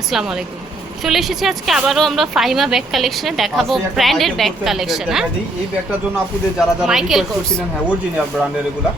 আসসালামু আলাইকুম। চলে এসেছি আজকে আবারও আমরা ফাহিমা ব্যাগ কালেকশনে দেখাবো ব্র্যান্ডের ব্যাগ কালেকশন হ্যাঁ? এই ব্যাগটার জন্য আপুদের যারা যারা রিকোয়েস্ট। করছিলেন হ্যাঁ অরিজিনাল ব্র্যান্ডের এগুলা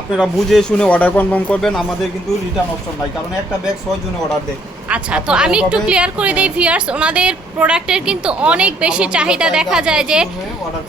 আপনারা বুঝে শুনে অর্ডার কনফার্ম করবেন আমাদের কিন্তু রিটার্ন অপশন নাই কারণ একটা ব্যাগ ছয় জনে অর্ডার দেয়। আচ্ছা তো আমি একটু ক্লিয়ার করে দেই হ্যাঁ। ভিউয়ার্স ওনাদের প্রোডাক্টের কিন্তু অনেক বেশি চাহিদা দেখা যায় যে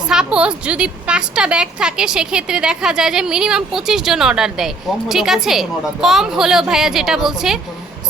সাপোজ যদি পাঁচটা ব্যাগ থাকে সেক্ষেত্রে দেখা যায় যে মিনিমাম পঁচিশ জন অর্ডার দেয়। ঠিক আছে? 25 জন order দেয়। কম হলেও ভাইয়া যেটা বলছে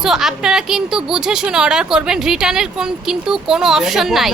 সো আপনারা কিন্তু বুঝে শুনে অর্ডার করবেন। রিটার্নের কোন কিন্তু কোনো অপশন নাই।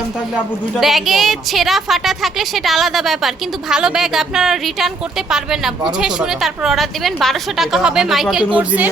ব্যাগে। ছেঁড়া ফাটা থাকলে সেটা আলাদা ব্যাপার। কিন্তু ভালো ব্যাগ আপনারা রিটার্ন করতে পারবেন না। বুঝে শুনে তারপর অর্ডার দিবেন। বারোশো টাকা হবে মাইকেল কোর্সের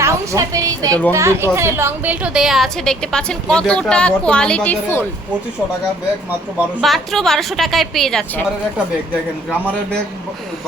রাউন্ড শেপের এই ব্যাগটা এখানে লং বেল্টও দেয়া আছে। দেখতে পাচ্ছেন কতটা কোয়ালিটি ফুল 2500 টাকার ব্যাগ মাত্র 1200 মাত্র বারোশো টাকায় পেয়ে যাচ্ছে। গ্রামারের একটা ব্যাগ দেখেন গ্রামারের ব্যাগ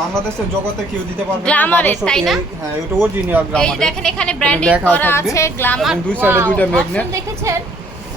বাংলাদেশের জগতে কেউ দিতে পারবে গ্রামারের, তাই না? হ্যাঁ এটা অরিজিনাল এই দেখেন এখানে ব্র্যান্ডিং করা। আছে গ্ল্যামার দুই সাইডে দুইটা ম্যাগনেট দেখেছেন?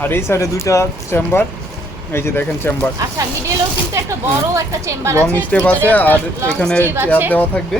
আর এই সাইডে দুইটা চেম্বার এই যে দেখেন চেম্বার আচ্ছা মিডলেও কিন্তু একটা বড় একটা চেম্বার লং আছে স্টেপ আছে আর এখানে চেয়ার দেওয়া থাকবে।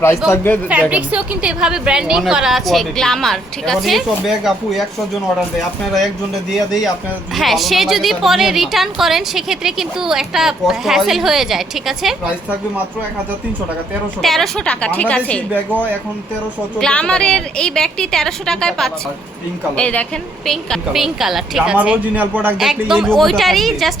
প্রাইস থাকবে ফ্যাব্রিক্সেও কিন্তু এভাবে ব্র্যান্ডিং করা আছে। গ্লামার ঠিক আছে? এইসব ব্যাগ আপু 100 জন অর্ডার দেয়। আপনারা একজনে দিয়ে দেই আপনারা হ্যাঁ সে যদি পরে রিটার্ন করেন সেক্ষেত্রে কিন্তু একটা হ্যাসেল হয়ে। যায় ঠিক আছে? প্রাইস থাকবে মাত্র 1300 টাকা 1300 1300 টাকা, ঠিক আছে। বাংলাদেশি ব্যাগও এখন 1300 গ্লামারের এই ব্যাগটি তেরোশো টাকায় পাচ্ছে। পিঙ্ক কালার এই দেখেন পিঙ্ক color। পিঙ্ক কালার ঠিক আছে। অরিজিনাল প্রোডাক্ট দেখলে একদম এই লোগোটা ওইটারই জাস্ট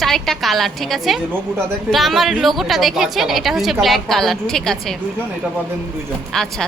আরেকটা কালার ঠিক আছে? এই লোগোটা দেখলে গ্লামারের লোগোটা দেখেছেন, এটা হচ্ছে ব্ল্যাক পাবেন ঠিক আছে। দুইজন এটা পাবেন দুইজন। আচ্ছা।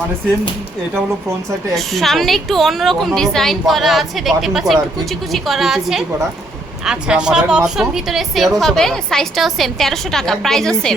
মানে সেম এটা হলো ফ্রন্ট সাইডে এক সামনে একটু অন্যরকম ডিজাইন করা আছে দেখতে পাচ্ছেন একটু কুচি কুচি করা আছে। আচ্ছা সব অপশন ভিতরে সেম হবে। সাইজটাও সেম তেরোশো টাকা একদম প্রাইসও সেম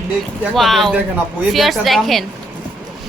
ওয়াও দেখেন আপু, এই দেখেন।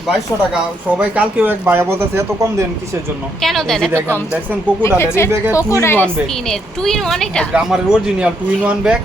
2200 টাকা। সবাই কালকেও এক ভাইয়া বলতেছে এত কম দেন কিসের জন্য? কেন দেন এত কম? দেখছেন কোকোডালের এই ব্যাগে two in crocodile one bag স্কিনের টু ইন ওয়ান এটা? গ্রামারের original two in one bag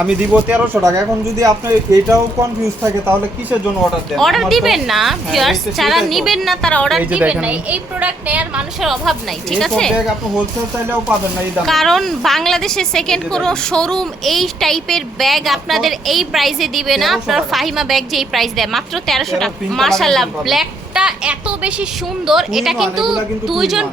আমি দিব তেরোশো টাকা। এখন যদি আপনি এটাও কনফিউজ থাকে তাহলে কিসের জন্য অর্ডার দেন? অর্ডার দিবেন না হ্যাঁ, ভিউয়ার্স যারা সেটাই তো। নিবেন না তারা অর্ডার দিবেন না। এই প্রোডাক্ট নেয়ার মানুষের অভাব নাই ঠিক আছে? আপনি হোলসেল চাইলেও পাবেন না এই দামে। কারণ বাংলাদেশে সেকেন্ড কোনো শোরুম এই টাইপের ব্যাগ আপনাদের এই প্রাইসে দিবে না 1300 আপনার ফাহিমা ব্যাগ যে এই প্রাইস দেয় মাত্র তেরোশো তেরো, টাকা। মাশাল্লাহ পাবেন। ব্ল্যাকটা এত বেশি সুন্দর এটা কিন্তু দুইজন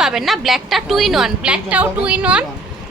পাবেন না ব্ল্যাকটা টু ইন ওয়ান ব্ল্যাকটাও টু ইন ওয়ান।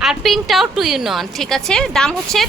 আর পিঙ্কটাও টু ইন ওয়ান ঠিক আছে? দাম হচ্ছে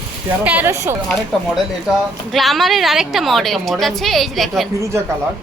তেরোশো। আরেকটা মডেল এটা গ্লামারের আরেকটা হ্যাঁ, মডেল ঠিক আছে? এই যে দেখেন। ফিরোজা কালার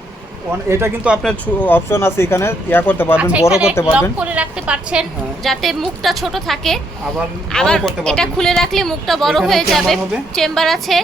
এটা কিন্তু আপনার অপশন আছে এখানে ইয়া করতে পারবেন আচ্ছা বড় করতে পারবেন। করে রাখতে পারছেন হ্যাঁ। যাতে মুখটা ছোট থাকে। আবার আবার এটা খুলে রাখলে মুখটা বড় হয়ে যাবে। চেম্বার আছে।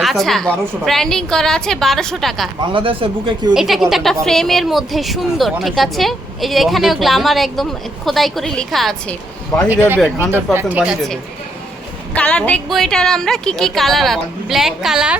আচ্ছা থাকবে 1200 টাকা। ব্র্যান্ডিং করা আছে বারোশো টাকা। বাংলাদেশের বুকে কেউ এটা কিন্তু একটা না 1200 ফ্রেমের মধ্যে সুন্দর ঠিক আছে? এই যে এখানেও গ্লামার একদম খোদাই করে লেখা আছে। বাহিরের ব্যাগ 100% বাহিরের কালার দেখব এটার আমরা কি কি কালার আছে? ব্ল্যাক কালার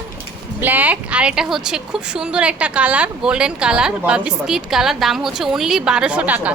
ব্ল্যাক আর এটা হচ্ছে খুব সুন্দর একটা কালার গোল্ডেন কালার বা বিস্কিট কালার দাম হচ্ছে অনলি বারোশো টাকা।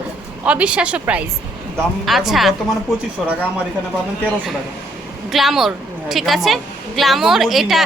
অবিশ্বাস্য প্রাইস আচ্ছা। বর্তমানে পঁচিশশো টাকা আমার এখানে পাবেন তেরোশো টাকা। গ্লামর হ্যাঁ, ঠিক আছে গ্লামর এটা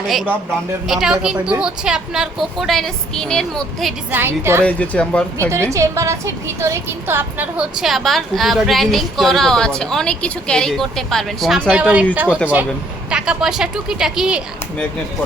এটাও কিন্তু হচ্ছে আপনার কোকোডাইল স্কিনের মধ্যে ডিজাইনটা। ভিতরে যে চেম্বার ভিতরে চেম্বার আছে ভিতরে কিন্তু আপনার হচ্ছে আবার ব্র্যান্ডিং করাও আছে। অনেক কিছু ক্যারি করতে পারবেন। সামনে আবার একটা করতে হচ্ছে পারবেন। টাকা পয়সা টুকিটাকি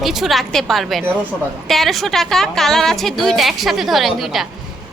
কিছু রাখতে পারবেন। তেরোশো টাকা। তেরোশো টাকা কালার আছে দুইটা একসাথে ধরেন দুইটা।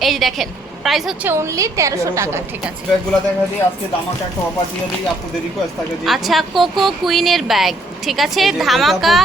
এই যে দেখেন প্রাইস হচ্ছে অনলি তেরোশো টাকা ঠিক আছে। ব্যাগগুলো দেখা দিই আজকে দামাকে একটা অফার দিয়ে দিই আপনাদের রিকোয়েস্ট থাকে যে আচ্ছা কোকো কুইনের ব্যাগ ঠিক আছে? ধামাকা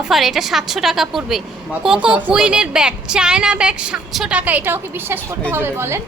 অফার এটা সাতশো টাকা পড়বে। কোকো কুইনের ব্যাগ চায়না ব্যাগ সাতশো টাকা এটাও কি বিশ্বাস করতে হবে বলেন?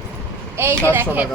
এই যে দেখেন।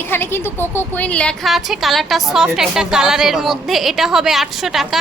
এখানে কিন্তু কোকো কুইন লেখা আছে কালারটা সফট একটা কালারের মধ্যে এটা হবে আটশো টাকা।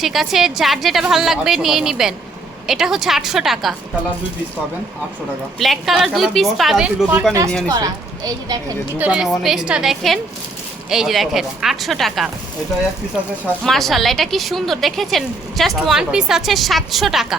ঠিক আছে যার যেটা ভালো লাগবে নিয়ে। নিবেন। এটা হচ্ছে আটশো টাকা। কালার দুই পিস পাবেন আটশো টাকা। ব্ল্যাক কালার দুই পিস পাবেন কন্ট্রাস্ট করা। এই যে দেখেন ভিতরের স্পেসটা দেখেন। এই যে দেখেন টাকা। আটশো টাকা। এটা এক পিস আছে সাতশো মাশাল্লাহ এটা কি সুন্দর। দেখেছেন জাস্ট ওয়ান পিস আছে সাতশো টাকা।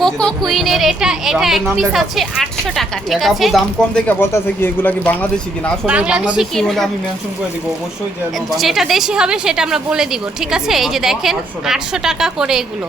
কোকো কুইনের এটা এটা এক পিস আছে আটশো টাকা ঠিক আছে? আপু দাম কম দেখে বলতেছে কি এগুলা কি বাংলাদেশি কিনা? আসলে বাংলাদেশি হলে আমি মেনশন করে দিব অবশ্যই যে যেটা দেশি হবে সেটা আমরা বলে দিব ঠিক আছে? এই যে দেখেন 800 আটশো টাকা করে এগুলো।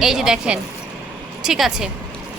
এই যে দেখেন। ঠিক আছে।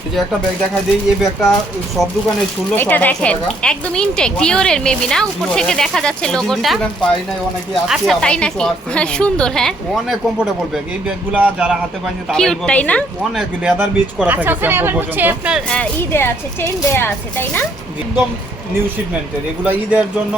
এই যে একটা ব্যাগ দেখা দিই এই ব্যাগটা সব দোকানে ষোলোশো এটা দেখেন একদম ইনটেক ডিওরের মেবি না? উপর থেকে দেখা যাচ্ছে লোগোটা পাই নাই অনেকে আছে আচ্ছা তাই নাকি? হ্যাঁ। সুন্দর হ্যাঁ। অনেক কমফোর্টেবল ব্যাগ এই ব্যাগগুলা যারা হাতে পাইছে তারাই Cute, তাই না? অনেক লেদার বিচ করা আচ্ছা থাকে ওখানে আবার হচ্ছে আপনার ই দেয়া আছে চেইন দেয়া আছে তাই না? একদম নিউ শিপমেন্টের এগুলা ঈদের জন্য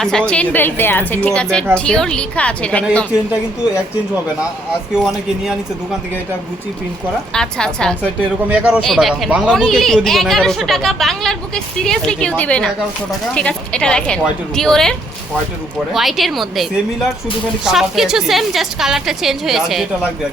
আচ্ছা চেন দেখেন, বেল্ট দেয়া আছে ঠিক আছে লেখা লেখা আছে এখানে এই চেনটা কিন্তু এক্সচেঞ্জ হবে না। আজকেও অনেকে নিয়ে আনিছে দোকান থেকে এটা গুচি প্রিন্ট করা। আচ্ছা আচ্ছা। এরকম 1100 টাকা। বাংলা বুকে কেউ দিবে না 1100 1100 টাকা বাংলার বুকে সিরিয়াসলি কেউ দিবে না। 1100 টাকা। ঠিক আছে এটা দেখেন উপরে। ডিওরের হোয়াইটের উপরে। হোয়াইটের মধ্যে। সিমিলার শুধু খালি কালারটা সবকিছু সেম জাস্ট কালারটা চেঞ্জ হয়েছে।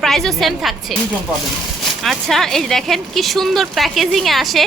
প্রাইসও সেম থাকছে। দুজন পাবেন। আচ্ছা এই দেখেন কি সুন্দর প্যাকেজিং এ আসে।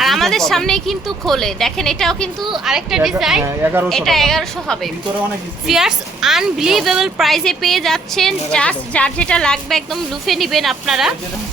আর আমাদের। সামনেই কিন্তু খোলে। দেখেন এটাও কিন্তু আরেকটা ডিজাইন হ্যাঁ, 1100 এটা এগারোশো হবে। ভিতরে অনেক স্পেস ফিয়ার্স আনবিলিভেবল প্রাইসে পেয়ে যাচ্ছেন। জাস্ট যার যেটা লাগবে একদম লুফে নিবেন আপনারা।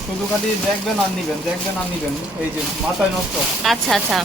শুধু খালি দেখবেন আর নিবেন দেখবেন আর নিবেন। এই যে মাথায় নষ্ট। আচ্ছা আচ্ছা।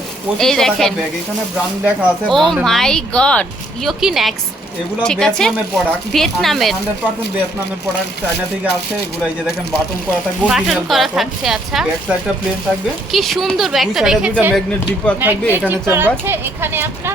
এই দেখেন। এখানে ব্র্যান্ড লেখা আছে ও। মাই গড ইয়োকিনেক্স এগুলো? ভিয়েতনামের প্রোডাক্ট ভিয়েতনামের। 100% ভিয়েতনামের প্রোডাক্ট চায়না থেকে আসে এগুলো এই যে দেখেন বাটন করা থাকবে বাটন করা থাকছে আচ্ছা। ব্যাক সাইডটা প্লেন থাকবে। কি সুন্দর ব্যাগটা দুইটা ম্যাগনেট ডিপার থাকবে এখানে চেম্বার। আছে, এখানে আপনার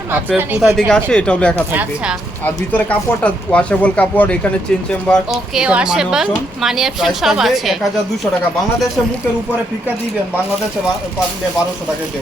কোথায় থেকে আসে এটাও লেখা থাকবে। আচ্ছা। আর ভিতরে কাপড়টা ওয়াশেবল কাপড় এখানে chain chamber okay washable money option সব আছে। এক হাজার দুশো টাকা। বাংলাদেশে মুখের উপরে ফিকা দিবেন বাংলাদেশে বা- পারলে বারোশো টাকা দেবে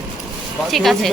ঠিক আছে।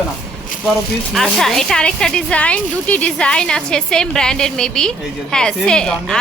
দিবে না বারো পিস আচ্ছা এটা আরেকটা ডিজাইন দুটি ডিজাইন আছে সেম ব্র্যান্ডের মেবি হ্যাঁ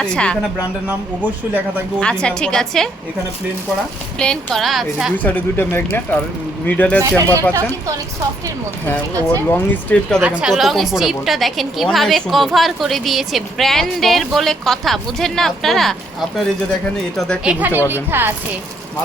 আচ্ছা। এখানে ব্র্যান্ডের নাম অবশ্যই লেখা থাকবে আচ্ছা, ঠিক আছে। এখানে প্লেন করা। প্লেন করা আচ্ছা। দুই সাইডে দুইটা ম্যাগনেট আর মিডলে চেম্বার পাচ্ছেন কিন্তু অনেক সফট এর মধ্যে হ্যাঁ ও লং স্ট্রিপটা দেখেন আচ্ছা কত লং স্ট্রিপটা দেখেন কীভাবে কভার করে দিয়েছে ব্র্যান্ডের বলে কথা বুঝেন না আপনারা? আপনার এই যে দেখেন এটা দেখে এখানে বুঝতে পারবেন। লেখা আছে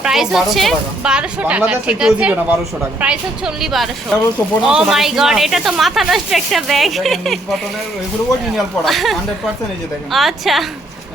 প্রাইস হচ্ছে টাকা। বারোশো টাকা ঠিক আছে? দিবে না বারোশো টাকা। প্রাইস হচ্ছে অনলি 1200, ও মাই গড এটা তো মাথা নষ্ট একটা ব্যাগ নিচ বাটনের এগুলো অরিজিনাল পড়া 100% এই যে দেখেন। আচ্ছা।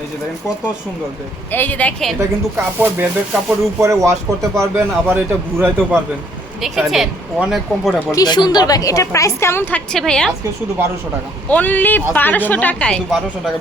এই যে দেখেন কত সুন্দর ব্যাগ এই যে দেখেন। এটা কিন্তু কাপড় বেডের কাপড়ের উপরে ওয়াশ করতে পারবেন আবার এটা ঘুরাইতে পারবেন। দেখেছেন? অনেক কমফোর্টেবল কি সুন্দর ব্যাগ এটার প্রাইস কেমন থাকছে ভাইয়া? আজকে শুধু 1200 টাকা। অনলি আজকের বারোশো জন্য টাকায়। শুধু 1200 টাকা।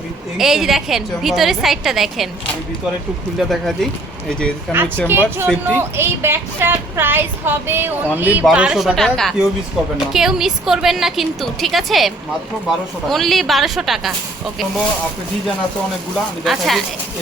এই যে দেখেন ভিতরের সাইডটা দেখেন। আমি ভিতরে একটু খুলে দেখা দিই। এই যে এখানে চেম্বার সেফটি এই ব্যাগটার প্রাইস হবে অনলি অনলি 1200 টাকা। কেউ মিস করবেন না। কেউ মিস করবেন না কিন্তু ঠিক আছে? মাত্র 1200 টাকা। অনলি বারোশো টাকা। ওকে আপনি ডিজাইন আছে অনেকগুলা। আমি আচ্ছা,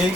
এই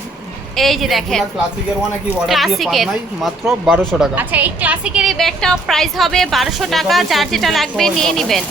এই যে দেখেন। ক্লাসিকের অনেকই অর্ডার দিয়ে পান মাত্র 1200 টাকা। আচ্ছা এই ক্লাসিকের এই ব্যাগটা প্রাইস হবে বারোশো টাকা এভাবে যার যেটা লাগবে নিয়ে। নেবেন।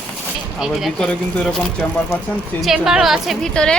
আবার ভিতরে কিন্তু এরকম চেম্বার পাচ্ছেন চেম্বারও আছে ভিতরে।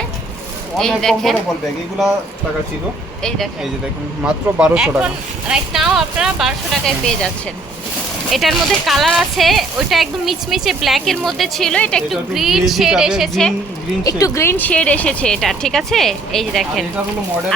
এই অনেক দেখেন। কমফোর্টেবল ব্যাগ এগুলা টাকা ছিল। এই দেখেন। এই যে দেখুন মাত্র 1200 টাকা। এখন রাইট নাও আপনারা বারোশো টাকায় পেয়ে যাচ্ছেন। এটার মধ্যে কালার আছে ওইটা একদম মিচমিচে ব্ল্যাক এর মধ্যে ছিল এটা একটু গ্রিন শেড এসেছে। একটু। গ্রিন শেড এসেছে এটা ঠিক আছে? এই যে দেখেন।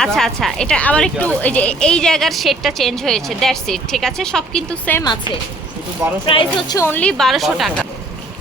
আচ্ছা আচ্ছা এটা আবার একটু এই যে এই জায়গার শেডটা চেঞ্জ হয়েছে দ্যাটস ইট ঠিক আছে? সব কিন্তু সেম আছে। শুধু 1200 প্রাইস হচ্ছে অনলি বারোশো 1200 টাকা।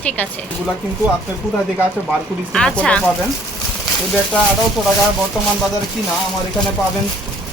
ঠিক আছে। এগুলা কিন্তু আপনার কোথায় থেকে আছে বারকোড আচ্ছা। পাবেন। এই ব্যাগটা 1800 টাকা বর্তমান বাজারে কিনা আমার এখানে পাবেন 10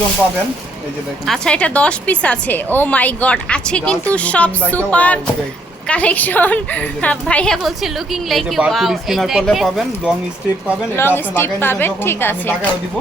জন পাবেন। এই যে দেখেন। আচ্ছা এটা দশ পিস আছে। ও মাই গড আছে কিন্তু সব সুপার। কালেকশন এই যে ভাইয়া বলছে looking like you wow scanner করলে পাবেন লং স্ট্রিপ পাবেন এটা আপনি লাগাই পাবেন, ঠিক আছে। লাগাই দিব।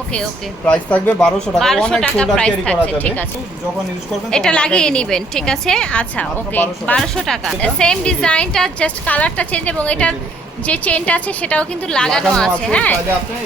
ওকে ওকে প্রাইস থাকবে 1200 টাকা। 1200 অনেক price ক্যারি করা যাবে। ঠিক আছে। যখন ইউজ করবেন এটা লাগিয়ে নেবেন। ঠিক হ্যাঁ। আছে? আচ্ছা ওকে 1200 টাকা। সেম ডিজাইনটা জাস্ট কালারটা চেঞ্জ এবং এটার এই যে। চেনটা আছে সেটাও কিন্তু লাগানো আছে হ্যাঁ?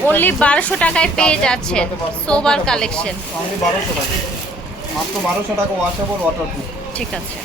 অনলি বারোশো টাকায় পেয়ে যাচ্ছে যাচ্ছেন সোবার কালেকশন only 1200 টাকা। মাত্র বারোশো টাকা ওয়াশেবল ওয়াটারপ্রুফ ঠিক আছে।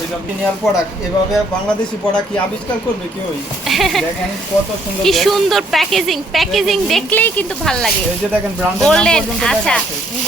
অরিজিনাল প্রোডাক্ট এভাবে বাংলাদেশি প্রোডাক্ট কি আবিষ্কার করবে কেউই? দেখেন কত সুন্দর কি সুন্দর প্যাকেজিং প্যাকেজিং দেখলেই কিন্তু ভালো লাগে। এই যে দেখেন ব্র্যান্ডের গোল্ডেন আচ্ছা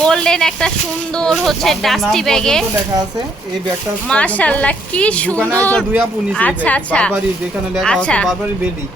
গোল্ডেন একটা সুন্দর হচ্ছে ডাস্টি ব্যাগে লেখা আছে। এই ব্যাগটা মাশাআল্লাহ, কি সুন্দর। এসে দুই আপু নিচে আচ্ছা, আচ্ছা। বারবারি যেখানে লেখা আছে আচ্ছা। বারবারি বেলি।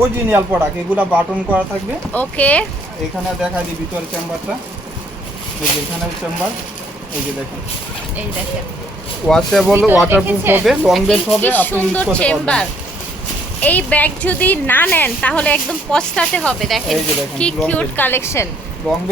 অরিজিনাল প্রোডাক্ট এগুলা বাটন করা থাকবে। ওকে। এখানে দেখা দিই ভিতরে চেম্বারটা এই যে এখানে চেম্বার এই যে দেখেন। এই দেখেন। ওয়াশেবল ওয়াটারপ্রুফ হবে লং কি- হবে আপনি ইউজ সুন্দর করতে চেম্বার পারবেন এই ব্যাগ যদি না নেন তাহলে একদম পস্তাতে হবে দেখেন। কি কিউট কালেকশন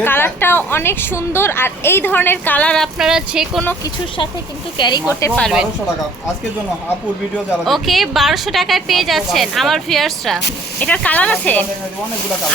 কালারটাও অনেক সুন্দর আর এই ধরনের কালার আপনারা যে কোনো কিছুর সাথে কিন্তু ক্যারি করতে পারবেন। 1200 আজকের জন্য আপুর ভিডিও যারা ওকে বারোশো টাকায় পেয়ে যাচ্ছেন আমার। ভিউয়ার্সরা এটার কালার আছে?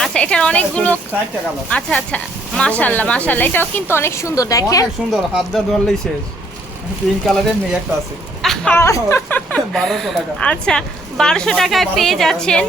আচ্ছা, এটার অনেকগুলো- আচ্ছা আচ্ছা মাশাল্লাহ মাশাল্লাহ এটাও কিন্তু অনেক সুন্দর দেখেন। অনেক সুন্দর হাত ধরলেই শেষ। পিঙ্ক কালারের মেয়ে একটা আছে। আচ্ছা বারোশো টাকায় পেয়ে 1200 যাচ্ছেন।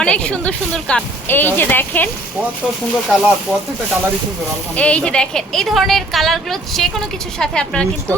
অনেক সুন্দর সুন্দর কাপ এই যে দেখেন। কত সুন্দর কালার প্রত্যেকটা কালারই সুন্দর এই যে দেখেন এই ধরনের কালারগুলো যে কোনো কিছুর সাথে আপনারা কিন্তু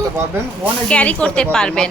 ক্যারি করতে পারবেন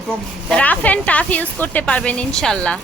রাফ অ্যান্ড টাফ ইউজ করতে পারবেন ইনশাল্লাহ।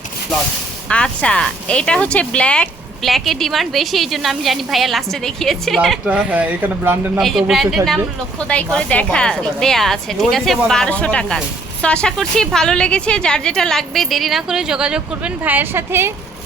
আচ্ছা এটা হচ্ছে ব্ল্যাক ব্ল্যাকের ডিমান্ড বেশি এই জন্য আমি জানি ভাইয়া লাস্টে দেখিয়েছে। Plus-টা, হ্যাঁ, এখানে ব্র্যান্ডের নাম তো ব্র্যান্ডের নাম লক্ষ্য খোদাই করে দেখা দেয়া আছে ঠিক আছে? নিতে পারবে না, বারোশো টাকা। তো আশা করছি ভালো লেগেছে যার যেটা লাগবে দেরি না করে যোগাযোগ করবেন। ভাইয়ের সাথে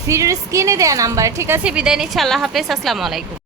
ভিডিওর স্ক্রিনে দেওয়া নাম্বার ঠিক আছে? বিদায় নিচ্ছি আল্লাহ হাফেজ আসসালামু আলাইকুম।